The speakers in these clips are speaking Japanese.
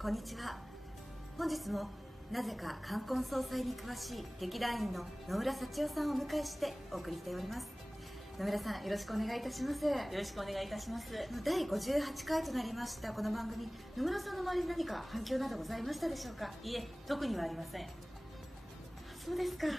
こんにちは。本日もなぜか冠婚葬祭に詳しい劇団員の野村幸代さんをお迎えしてお送りしております。野村さんよろしくお願いいたします。よろしくお願いいたします。第58回となりましたこの番組野村さんの周りに何か反響などございましたでしょうか？いえ特にはありません。そうですか。は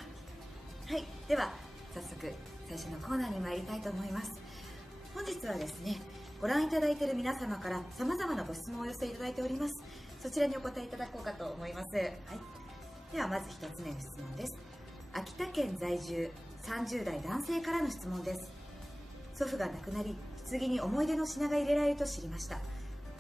いでは早速最初のコーナーに参りたいと思います。本日はですねご覧いただいている皆様からさまざまなご質問をお寄せいただいております。そちらにお答えいただこうかと思います、はい、ではまず1つ目の質問です。秋田県在住30代男性からの質問です。祖父が亡くなり棺に思い出の品が入れられると知りました。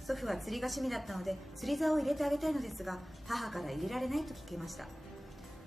祖父は釣りが趣味だったので釣り竿を入れてあげたいのですが母から入れられないと聞きました。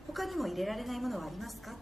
他にも入れられないものはありますか？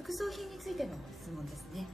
副葬品についての質問ですね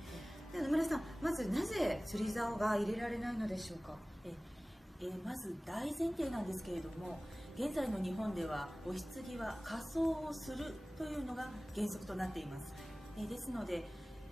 野村さんまずなぜ釣り竿が入れられないのでしょうか？ええまず大前提なんですけれども現在の日本ではお棺は仮装をするというのが原則となっています。えですので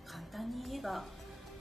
簡単に言えば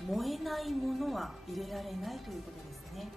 燃えないものは入れられないということですね、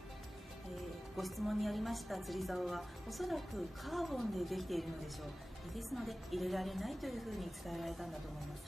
えー、ご質問にありました釣り竿はおそらくカーボンでできているのでしょう。ですので入れられないというふうに伝えられたんだと思います。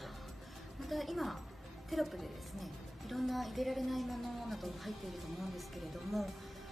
また今テロップでですねいろんな入れられないものなど入っていると思うんですけれども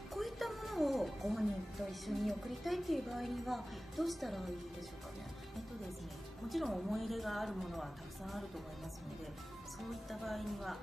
こういったものをご本人と一緒に送りたいという場合にはどうしたらいいでしょうかね？えっとですねもちろん思い入れがあるものはたくさんあると思いますのでそういった場合には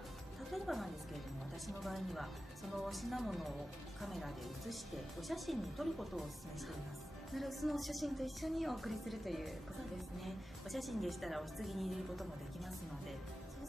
例えばなんですけれども私の場合にはそのお品物をカメラで写してお写真に撮ることをお勧めしています。なるほどその写真と一緒にお送りするということですね。お写真でしたらお棺に入れることもできますので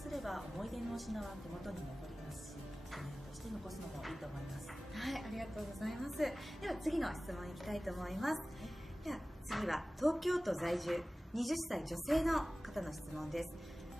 すれば思い出のお品は手元に残りますし記念として残すのもいいと思います。はいありがとうございます。では次の質問いきたいと思います、はい、では次は東京都在住20歳女性の方の質問です。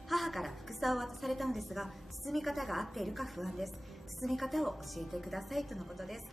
母から服装を渡されたのですが包み方が合っているか不安です。包み方を教えてくださいとのことです。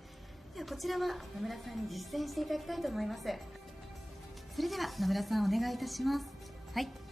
ではこちらは野村さんに実践していただきたいと思います。それでは野村さんお願いいたします。はい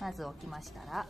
まず置きましたら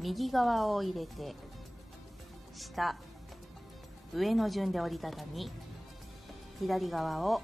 右側を入れて下上の順で折りたたみ左側を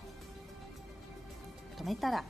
止めたら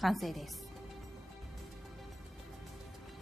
完成です。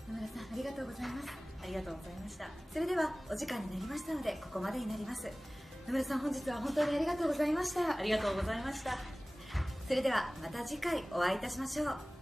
野村さんありがとうございます。ありがとうございました。それではお時間になりましたのでここまでになります。野村さん本日は本当にありがとうございました。ありがとうございました。それではまた次回お会いいたしましょう